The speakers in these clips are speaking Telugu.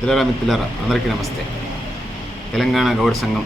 పిల్లరా మిత్రులారా అందరికీ నమస్తే. తెలంగాణ గౌడ సంఘం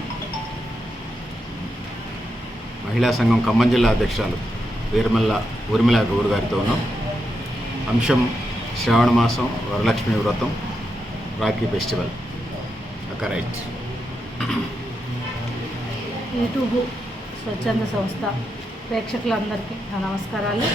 మహిళా సంఘం ఖమ్మం జిల్లా అధ్యక్షురాలు వీరమల్ల ఊర్మిళ గౌడ్ గారితో ఉన్నాం. అంశం శ్రావణ మాసం వరలక్ష్మి వ్రతం రాఖీ ఫెస్టివల్. అక్క రైట్. యూట్యూబ్ స్వచ్ఛంద సంస్థ ప్రేక్షకులందరికీ నా నమస్కారాలు.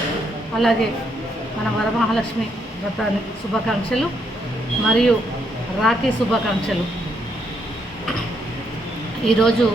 అలాగే మన వరమహాలక్ష్మి వ్రతానికి శుభాకాంక్షలు. మరియు రాఖీ శుభాకాంక్షలు. ఈరోజు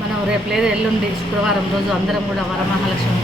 మనం రేపు లేదా ఎల్లుండి శుక్రవారం రోజు అందరం కూడా వరమహాలక్ష్మి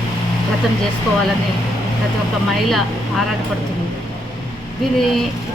వ్రతం చేసుకోవాలని ప్రతి ఒక్క మహిళ ఆరాటపడుతుంది దీని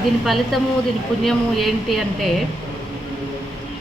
దీని ఫలితము దీని పుణ్యము ఏంటి అంటే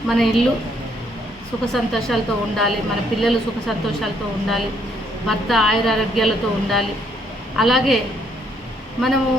మన ఇల్లు సుఖ సంతోషాలతో ఉండాలి మన పిల్లలు సుఖ సంతోషాలతో ఉండాలి భర్త ఆయురారోగ్యాలతో ఉండాలి. అలాగే మనము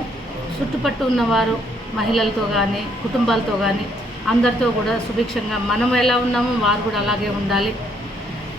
చుట్టుపట్టు ఉన్నవారు మహిళలతో కానీ కుటుంబాలతో కానీ అందరితో కూడా సుభిక్షంగా మనం ఎలా ఉన్నామో వారు కూడా అలాగే ఉండాలి.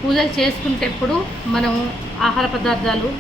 పూజలు చేసుకునేటప్పుడు మనము ఆహార పదార్థాలు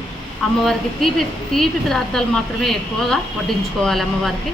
అమ్మవారికి తీపి తీపి పదార్థాలు మాత్రమే ఎక్కువగా వడ్డించుకోవాలి అమ్మవారికి.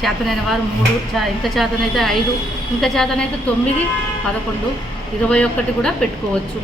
చేతనైన వారు మూడు చా ఇంకా చేతనైతే ఐదు ఇంకా చేతనైతే తొమ్మిది పదకొండు ఇరవై ఒక్కటి కూడా పెట్టుకోవచ్చు.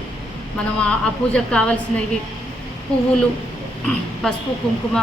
మనం ఆ- ఆ పూజకు కావలసినవి పువ్వులు పసుపు కుంకుమ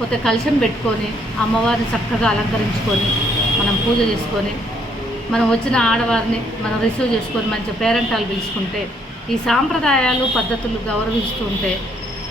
పోతే కలశం పెట్టుకొని అమ్మవారిని చక్కగా అలంకరించుకొని మనం పూజ చేసుకొని మనం వచ్చిన ఆడవారిని మనం రిసీవ్ చేసుకొని మంచి పేరెంటాలు పిలుచుకుంటే ఈ సాంప్రదాయాలు పద్ధతులు గౌరవిస్తుంటే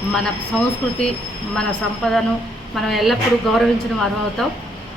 మన సంస్కృతి మన సంపదను మనం ఎల్లప్పుడూ గౌరవించిన వారు అవుతాం.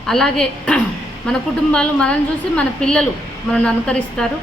అలాగే మన కుటుంబాలు మనం చూసి మన పిల్లలు మనల్ని అనుకరిస్తారు.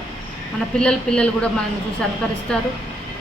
మన పిల్లల పిల్లలు కూడా మనల్ని చూసి అనుకరిస్తారు.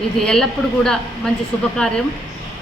ఇది ఎల్లప్పుడూ కూడా మంచి శుభకార్యం.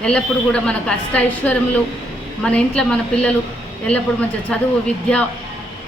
ఎల్లప్పుడూ కూడా మనకు అష్టైశ్వర్యములు మన ఇంట్లో మన పిల్లలు ఎల్లప్పుడూ మంచి చదువు విద్య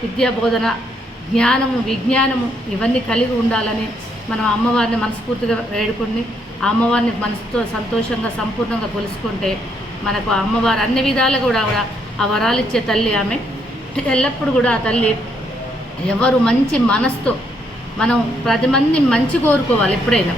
విద్యా బోధన జ్ఞానము విజ్ఞానము ఇవన్నీ కలిగి ఉండాలని మనం అమ్మవారిని మనస్ఫూర్తిగా వేడుకుని ఆ అమ్మవారిని మనసుతో సంతోషంగా సంపూర్ణంగా కొలుసుకుంటే మనకు అమ్మవారు అన్ని విధాలుగా కూడా కూడా ఆ వరాలు ఇచ్చే తల్లి ఆమె. ఎల్లప్పుడూ కూడా ఆ తల్లి ఎవరు మంచి మనసుతో మనం పది మంది మంచి కోరుకోవాలి ఎప్పుడైనా.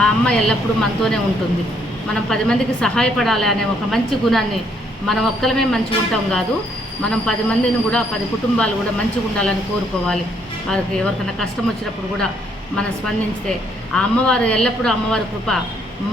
ఆ అమ్మ ఎల్లప్పుడూ మనతోనే ఉంటుంది. మనం పది మందికి సహాయపడాలి అనే ఒక మంచి గుణాన్ని మనం ఒక్కలమే మంచిగా ఉంటాం కాదు మనం పది మందిని కూడా పది కుటుంబాలు కూడా మంచిగా ఉండాలని కోరుకోవాలి. వారికి ఎవరికైనా కష్టం వచ్చినప్పుడు కూడా మనం స్పందించితే ఆ అమ్మవారు ఎల్లప్పుడూ అమ్మవారి కృప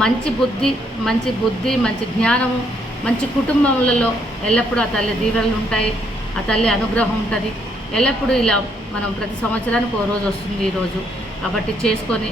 మంచి బుద్ధి మంచి బుద్ధి మంచి జ్ఞానము మంచి కుటుంబములలో ఎల్లప్పుడూ ఆ తల్లి దీవెనలు ఉంటాయి ఆ తల్లి అనుగ్రహం ఉంటుంది. ఎల్లప్పుడూ ఇలా మనం ప్రతి సంవత్సరానికి ఓ రోజు వస్తుంది ఈరోజు కాబట్టి చేసుకొని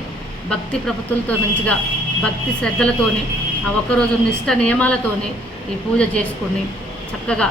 భక్తి ప్రభుత్వంతో మంచిగా భక్తి శ్రద్ధలతోని ఆ ఒక్కరోజు నిష్ట నియమాలతోని ఈ పూజ చేసుకుని చక్కగా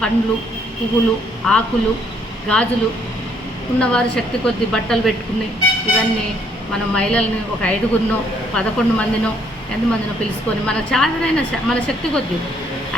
పండ్లు పువ్వులు ఆకులు గాజులు ఉన్నవారు శక్తి కొద్ది బట్టలు పెట్టుకుని ఇవన్నీ మనం మహిళల్ని ఒక ఐదుగురినో పదకొండు మందినో ఎంతమందినో పిలుచుకొని మన చాదనైన మన శక్తి కొద్ది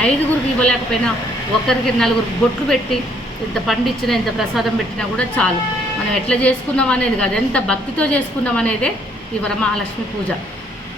ఐదుగురికి ఇవ్వలేకపోయినా ఒకరికి నలుగురికి బొట్లు పెట్టి ఇంత పండించినా ఇంత ప్రసాదం పెట్టినా కూడా చాలు. మనం ఎట్లా చేసుకున్నాం అనేది కాదు ఎంత భక్తితో చేసుకున్నాం అనేదే ఈ వరమహాలక్ష్మి పూజ.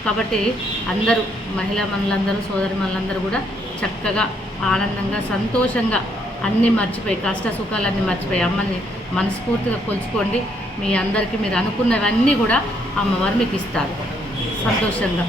కాబట్టి అందరూ మహిళా మనులందరూ సోదరి మనులందరూ కూడా చక్కగా ఆనందంగా సంతోషంగా అన్నీ మర్చిపోయి కష్ట సుఖాలన్నీ మర్చిపోయి అమ్మని మనస్ఫూర్తిగా కొలుచుకోండి. మీ అందరికీ మీరు అనుకున్నవన్నీ కూడా అమ్మవారు మీకు ఇస్తారు. సంతోషంగా.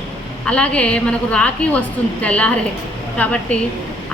అలాగే మనకు రాఖీ వస్తుంది తెల్లారే. కాబట్టి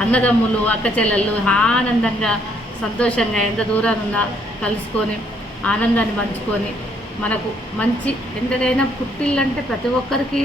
అన్నదమ్ములు అక్క చెల్లెళ్ళు ఆనందంగా సంతోషంగా ఎంత దూరానున్నా ఉన్నా కలుసుకొని ఆనందాన్ని పంచుకొని మనకు మంచి ఎంతకైనా పుట్టిల్లంటే ప్రతి ఒక్కరికి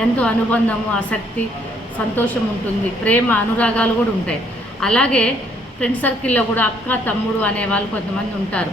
ఎంతో అనుబంధము ఆసక్తి సంతోషం ఉంటుంది ప్రేమ అనురాగాలు కూడా ఉంటాయి. అలాగే ఫ్రెండ్ సర్కిల్లో కూడా అక్క తమ్ముడు అనే వాళ్ళు కొంతమంది ఉంటారు.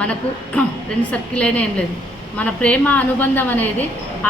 మనకు ఫ్రెండ్ సర్కిల్ అయినా ఏం లేదు. మన ప్రేమ అనుబంధం అనేది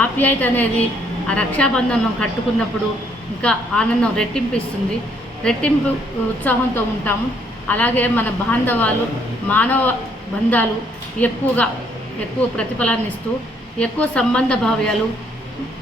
ఆప్యాయత అనేది ఆ రక్షాబంధనం కట్టుకున్నప్పుడు ఇంకా ఆనందం రెట్టింపిస్తుంది. రెట్టింపు ఉత్సాహంతో ఉంటాము. అలాగే మన బాంధవాలు మానవ బంధాలు ఎక్కువగా ఎక్కువ ప్రతిఫలాన్ని ఇస్తూ ఎక్కువ సంబంధ భావ్యాలు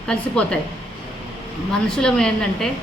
కలిసిపోతాయి. మనుషులం ఏంటంటే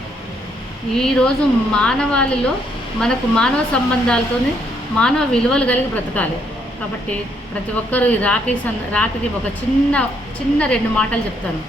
ఈరోజు మానవాళిలో మనకు మానవ సంబంధాలతోనే మానవ విలువలు కలిగి బ్రతకాలి. కాబట్టి ప్రతి ఒక్కరూ ఈ రాఖీ సం రాఖీకి ఒక చిన్న చిన్న రెండు మాటలు చెప్తాను.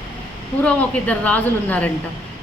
పూర్వం ఒక ఇద్దరు రాజులు ఉన్నారంట.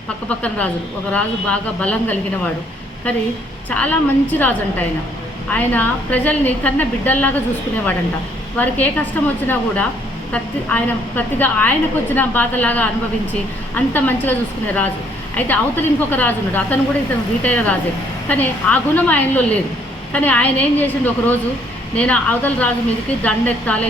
పక్క పక్కన రాజులు. ఒక రాజు బాగా బలం కలిగిన వాడు కానీ చాలా మంచి రాజు అంట ఆయన. ఆయన ప్రజల్ని కన్న బిడ్డల్లాగా చూసుకునేవాడంట. వారికి ఏ కష్టం వచ్చినా కూడా ప్రతి ఆయన ప్రతిగా ఆయనకు వచ్చిన బాధలాగా అనుభవించి అంత మంచిగా చూసుకునే రాజు. అయితే అవతల ఇంకొక రాజు ఉన్నాడు. అతను కూడా ఇతను రీటైర్ రాజే. కానీ ఆ గుణం ఆయనలో లేదు. కానీ ఆయన ఏం చేసిండు ఒకరోజు నేను అవతల రాజు మీదకి దండెత్తాలి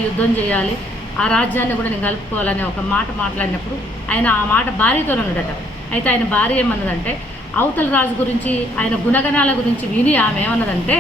యుద్ధం చేయాలి ఆ రాజ్యాన్ని కూడా నేను కలుపుకోవాలనే ఒక మాట మాట్లాడినప్పుడు ఆయన ఆ మాట భార్యతో ఉన్నాడట. అయితే ఆయన భార్య ఏమన్నదంటే అవతల రాజు గురించి ఆయన గుణగణాల గురించి విని ఆమె ఏమన్నదంటే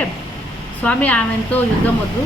స్వామి ఆమెతో యుద్ధం వద్దు.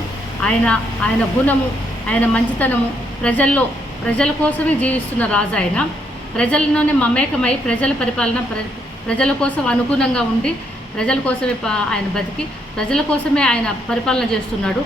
ఆయన ఆయన గుణము ఆయన మంచితనము ప్రజల్లో ప్రజల కోసమే జీవిస్తున్న రాజు ఆయన. ప్రజల్లోనే మమేకమై ప్రజల పరిపాలన ప్ర- ప్రజల కోసం అనుగుణంగా ఉండి ప్రజల కోసమే ఆయన బతికి ప్రజల కోసమే ఆయన పరిపాలన చేస్తున్నాడు.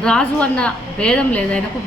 రాజు అన్న భేదం లేదు ఆయనకు.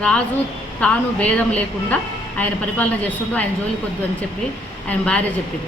రాజు తాను భేదం లేకుండా ఆయన పరిపాలన చేస్తుండో. ఆయన జోలికొద్దు అని చెప్పి ఆయన భార్య చెప్పింది.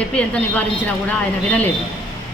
చెప్పి ఎంత నివారించినా కూడా ఆయన వినలేదు.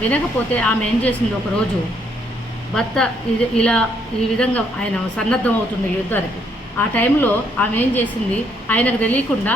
వినకపోతే ఆమె ఏం చేసింది? ఒకరోజు భర్త ఇది ఇలా ఈ విధంగా ఆయన సన్నద్ధం అవుతుంది యుద్ధానికి. ఆ టైంలో ఆమె ఏం చేసింది? ఆయనకు తెలియకుండా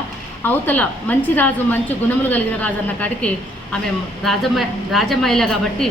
అవతల మంచి రాజు మంచి గుణములు కలిగిన రాజు అన్న కాడికి ఆమె రాజమ రాజమహిళ కాబట్టి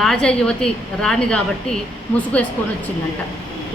రాజ యువతి రాణి కాబట్టి ముసుగు వేసుకొని వచ్చిందంట.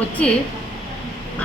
వచ్చి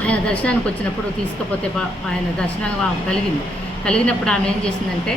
ఆయన దర్శనానికి వచ్చినప్పుడు తీసుకపోతే ఆయన దర్శనం ఆమె కలిగింది. కలిగినప్పుడు ఆమె ఏం చేసిందంటే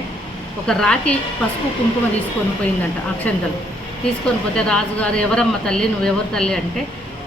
ఒక రాకి పసుపు కుంకుమ తీసుకొని పోయిందంట అక్షంతలు. తీసుకొని పోతే రాజుగారు ఎవరమ్మ తల్లి? నువ్వు ఎవరు తల్లి? అంటే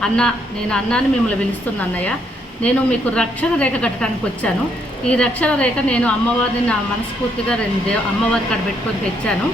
అన్న నేను అన్నాన్ని మిమ్మల్ని పిలుస్తున్నా అన్నయ్య. నేను మీకు రక్షణ రేఖ కట్టడానికి వచ్చాను. ఈ రక్షణ రేఖ నేను అమ్మవారిని నా మనస్ఫూర్తిగా రెండు అమ్మవారి కాడ పెట్టుకొని తెచ్చాను.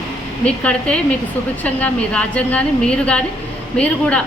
మీకు కడితే మీకు సుభిక్షంగా మీ రాజ్యం కానీ మీరు కానీ మీరు కూడా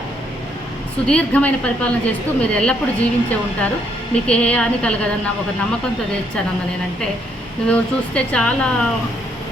సుదీర్ఘమైన పరిపాలన చేస్తూ మీరు ఎల్లప్పుడూ జీవించే ఉంటారు. మీకు ఏ హాని కలగదన్న ఒక నమ్మకంతో తెచ్చానన్న నేనంటే నువ్వు చూస్తే చాలా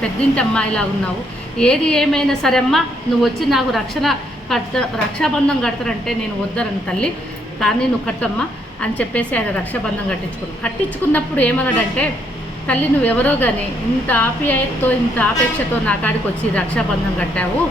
పెద్దింటి అమ్మాయిలా ఉన్నావు. ఏది ఏమైనా సరే అమ్మా నువ్వు వచ్చి నాకు రక్షణ కట్ట రక్షాబంధం కడతారంటే నేను వద్దరని తల్లి. కానీ నువ్వు కట్టమ్మా. అని చెప్పేసి ఆయన రక్షాబంధం కట్టించుకున్నాడు. కట్టించుకున్నప్పుడు ఏమన్నాడంటే తల్లి నువ్వెవరో కానీ ఇంత ఆప్యాయతతో ఇంత ఆపేక్షతో నా కాడికి వచ్చి రక్షాబంధం కట్టావు.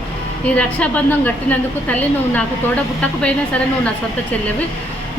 ఈ రక్షాబంధం కట్టినందుకు తల్లి నువ్వు నాకు తోడ పుట్టకపోయినా సరే నువ్వు నా సొంత చెల్లెవి.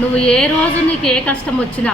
నువ్వు ఏ రోజు నీకు ఏ కష్టం వచ్చినా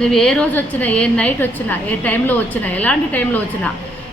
నువ్వు ఏ రోజు వచ్చినా ఏ నైట్ వచ్చినా ఏ టైంలో వచ్చినా ఎలాంటి టైంలో వచ్చినా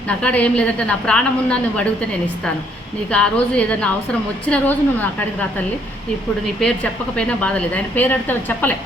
నా కాడ ఏం లేదంటే నా ప్రాణం ఉన్నా నువ్వు అడిగితే నేను ఇస్తాను. నీకు ఆ రోజు ఏదైనా అవసరం వచ్చిన రోజు నువ్వు నా కాడికి రా తల్లి. ఇప్పుడు నీ పేరు చెప్పకపోయినా బాధలేదు ఆయన పేరు అడితే చెప్పలే.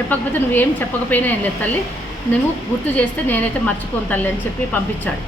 చెప్పకపోతే నువ్వేం చెప్పకపోయినా ఏం లేదు తల్లి. నువ్వు గుర్తు చేస్తే నేనైతే మర్చిపోను తల్లి అని చెప్పి పంపించాడు.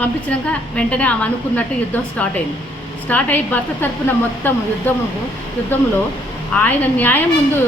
పంపించినాక వెంటనే ఆమె అనుకున్నట్టు యుద్ధం స్టార్ట్ అయింది. స్టార్ట్ అయ్యి భర్త తరపున మొత్తం యుద్ధము యుద్ధంలో ఆయన న్యాయం ముందు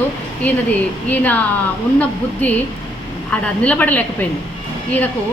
ఈయనది ఈయన ఉన్న బుద్ధి ఆడ నిలబడలేకపోయింది. ఈయనకు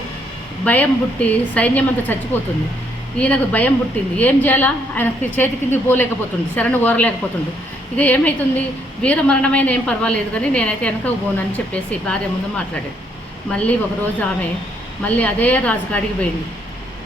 భయం పుట్టి సైన్యం అంతా చచ్చిపోతుంది. ఈయనకు భయం పుట్టింది. ఏం చేయాలా? ఆయన చేతి కిందికి పోలేకపోతుంది శరణు కోరలేకపోతుంది ఇక ఏమవుతుంది వీర మరణమైన ఏం పర్వాలేదు కానీ నేనైతే వెనక పోనని చెప్పేసి భార్య ముందు మాట్లాడాడు. మళ్ళీ ఒకరోజు ఆమె మళ్ళీ అదే రాజుగాడికి పోయింది.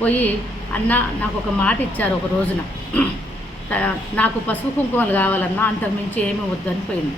పోయి అన్న నాకు ఒక మాట ఇచ్చారు ఒక రోజున. త- నాకు పసుపు కుంకుమలు కావాలన్నా అంతకు మించి ఏమీ వద్దని పోయింది.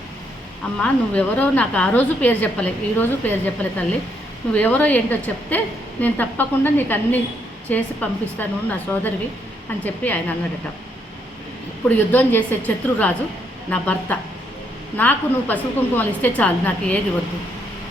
అమ్మ నువ్వెవరో నాకు ఆ రోజు పేరు చెప్పలే ఈరోజు పేరు చెప్పలే తల్లి. నువ్వెవరో ఏంటో చెప్తే నేను తప్పకుండా నీకు అన్నీ చేసి పంపిస్తాను నా సోదరివి అని చెప్పి ఆయన అన్నాడట. ఇప్పుడు యుద్ధం చేసే శత్రురాజు నా భర్త. నాకు నువ్వు పసుపు కుంకుమలు ఇస్తే చాలు నాకు ఏది వద్దు.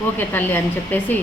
ఓకే తల్లి అని చెప్పేసి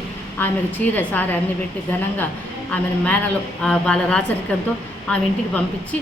ఆమెకు చీర సారి అన్ని పెట్టి ఘనంగా ఆమెను మేనలు ఆ వాళ్ళ రాచరికంతో ఆమె ఇంటికి పంపించి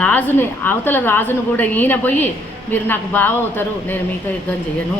రాజుని అవతల రాజును కూడా ఈయన పోయి మీరు నాకు బావ అవుతారు నేను మీతో యుద్ధం చేయను.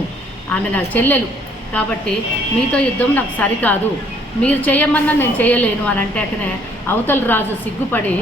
ఆమె నా చెల్లెలు. కాబట్టి మీతో యుద్ధం నాకు సరికాదు. మీరు చేయమన్నా నేను చేయలేను అని అంటే అక్కడనే అవతల రాజు సిగ్గుపడి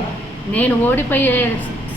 నేను ఓడిపోయే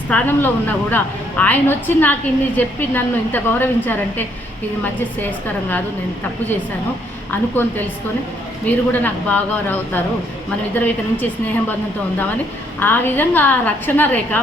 స్థానంలో ఉన్నా కూడా ఆయన వచ్చి నాకు ఇన్ని చెప్పి నన్ను ఇంత గౌరవించారంటే ఇది మంచి శ్రేయస్కరం కాదు నేను తప్పు చేశాను అనుకొని తెలుసుకొని మీరు కూడా నాకు బాగా అవుతారు మనం ఇద్దరు ఇక నుంచి స్నేహం బంధంతో ఉందామని ఆ విధంగా ఆ రక్షణ రేఖ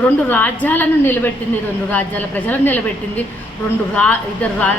రెండు రాజ్యాలను నిలబెట్టింది రెండు రాజ్యాల ప్రజలను నిలబెట్టింది రెండు రా ఇద్దరు రా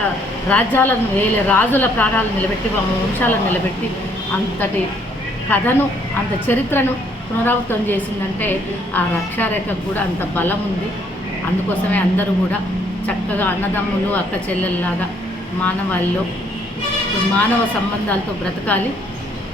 రాజ్యాలను వేలే రాజుల ప్రాణాలను నిలబెట్టి వంశాలను నిలబెట్టి అంతటి కథను అంత చరిత్రను పునరావృతం చేసిందంటే ఆ రక్షారేఖకు కూడా అంత బలం ఉంది. అందుకోసమే అందరూ కూడా చక్కగా అన్నదమ్ములు అక్క చెల్లెల్లాగా మానవాళిలో మానవ సంబంధాలతో బ్రతకాలి.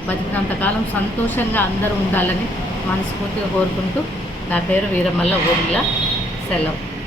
బతికినంతకాలం సంతోషంగా అందరూ ఉండాలని మనస్ఫూర్తిగా కోరుకుంటూ నా పేరు వీరమల్ల ఊర్మిళ. సెలవు.